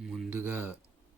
ముందుగా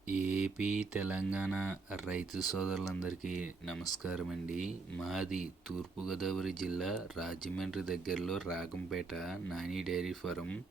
ఏపీ తెలంగాణ రైతు సోదరులందరికీ నమస్కారం అండి మాది తూర్పుగోదావరి జిల్లా రాజమండ్రి దగ్గరలో రాగంపేట నాని డైరీ ఫారం.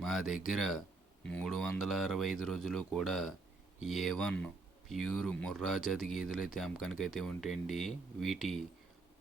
మా దగ్గర మూడు వందల అరవై ఐదు రోజులు కూడా ఏ వన్ ప్యూర్ ముర్రా జాతి గేదెలు అయితే ఉంటాయండి. వీటి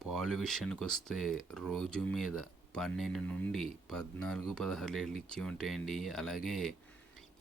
పాలు విషయానికి వస్తే రోజు మీద పన్నెండు నుండి పద్నాలుగు పదహారు లీటర్లు ఇచ్చి ఉంటాయండి. అలాగే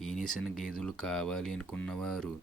ఈనేసిన గేదెలు కావాలి అనుకున్నవారు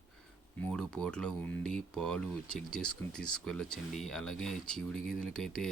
మూడు పూట్ల ఉండి పాలు చెక్ చేసుకుని తీసుకెళ్ళొచ్చండి అలాగే చీవుడి గేదెలకైతే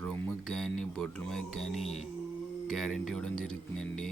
రొమ్ముకి కానీ బొడ్ల మీద కానీ గ్యారంటీ ఇవ్వడం జరుగుతుందండి.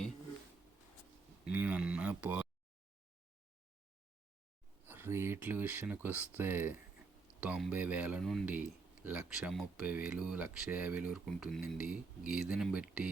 మేమన్న పా రేట్ల విషయానికి వస్తే తొంభై వేల నుండి లక్ష ముప్పై వేలు లక్ష యాభై వేలు వరకు ఉంటుందండి. గేదెని బట్టి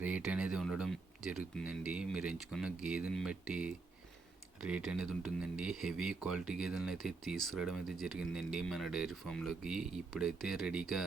రేట్ అనేది ఉండడం జరుగుతుందండి. మీరు ఎంచుకున్న గేదెని బట్టి రేట్ అనేది ఉంటుందండి. హెవీ క్వాలిటీ గేదెలను అయితే తీసుకురావడం అయితే జరిగిందండి మన డైరీ ఫామ్లోకి. ఇప్పుడైతే రెడీగా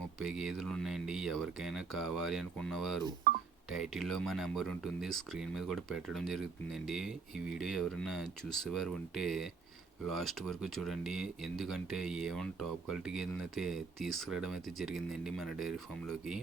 ముప్పై గేదెలు ఉన్నాయండి. ఎవరికైనా కావాలి అనుకున్నవారు టైటిల్లో మా నెంబర్ ఉంటుంది. స్క్రీన్ మీద కూడా పెట్టడం జరుగుతుందండి. ఈ వీడియో ఎవరైనా చూసేవారు ఉంటే లాస్ట్ వరకు చూడండి. ఎందుకంటే ఏమన్నా టాప్ క్వాలిటీ గేదెలను అయితే తీసుకురావడం అయితే జరిగిందండి మన డైరీ ఫామ్లోకి.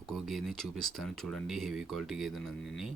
ఒక్కో గేదెని చూపిస్తాను. చూడండి హెవీ క్వాలిటీ గేదెలన్నీ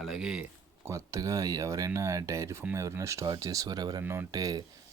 అలాగే కొత్తగా ఎవరైనా డైరీ ఫామ్ ఎవరైనా స్టార్ట్ చేసేవారు ఎవరైనా ఉంటే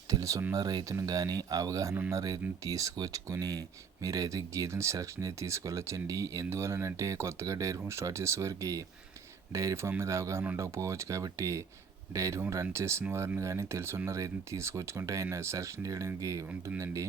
తెలుసున్న రైతును కానీ అవగాహన ఉన్న రైతుని తీసుకువచ్చుకొని మీరైతే గేదెని సెలక్షన్ చేసి తీసుకెళ్ళొచ్చండి. ఎందువలనంటే కొత్తగా డైరీ ఫామ్ స్టార్ట్ చేసేవారికి డైరీ ఫామ్ మీద అవగాహన ఉండకపోవచ్చు కాబట్టి డైరీ ఫామ్ రన్ చేసిన వారిని కానీ తెలుసున్న రైతుని తీసుకొచ్చుకుంటే ఆయన సెలక్షన్ చేయడానికి ఉంటుందండి.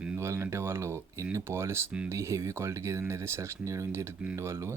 ఎందువల్లంటే వాళ్ళు ఎన్ని పాలు ఇస్తుంది హెవీ క్వాలిటీ గేదెని అయితే సెలక్షన్ చేయడం జరుగుతుంది వాళ్ళు.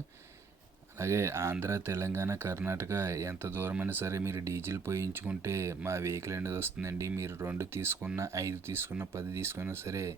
అలాగే ఆంధ్ర తెలంగాణ కర్ణాటక ఎంత దూరమైనా సరే మీరు డీజిల్ పోయించుకుంటే మా వెహికల్ అనేది వస్తుందండి. మీరు రెండు తీసుకున్న ఐదు తీసుకున్న పది తీసుకున్నా సరే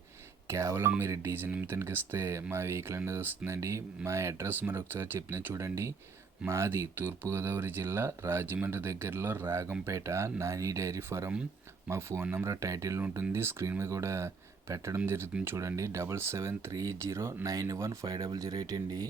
కేవలం మీరు డీజిల్ నిమిత్తానికి ఇస్తే మా వెహికల్ అనేది వస్తుందండి. మా అడ్రస్ మరొకసారి చెప్తున్నాను చూడండి. మాది తూర్పుగోదావరి జిల్లా రాజమండ్రి దగ్గరలో రాగంపేట నాని డైరీ ఫారం. మా ఫోన్ నెంబర్ టైటిల్ ఉంటుంది. స్క్రీన్ మీద కూడా పెట్టడం జరుగుతుంది చూడండి. Double seven three zero nine one five double zero eight అండి.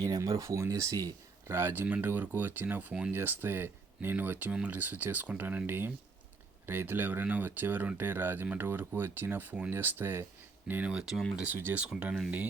ఈ నెంబర్ ఫోన్ చేసి రాజమండ్రి వరకు వచ్చిన ఫోన్ చేస్తే నేను వచ్చి మిమ్మల్ని రిసీవ్ చేసుకుంటానండి. రైతులు ఎవరైనా వచ్చేవారు ఉంటే రాజమండ్రి వరకు వచ్చిన ఫోన్ చేస్తే నేను వచ్చి మిమ్మల్ని రిసీవ్ చేసుకుంటానండి.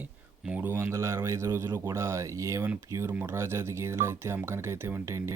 మూడు వందల అరవై ఐదు రోజులు కూడా ఏ వన్ ప్యూర్ ముర్రాజాతి గేదెలు అయితే అమ్మకానికి అయితే ఉంటాయండి.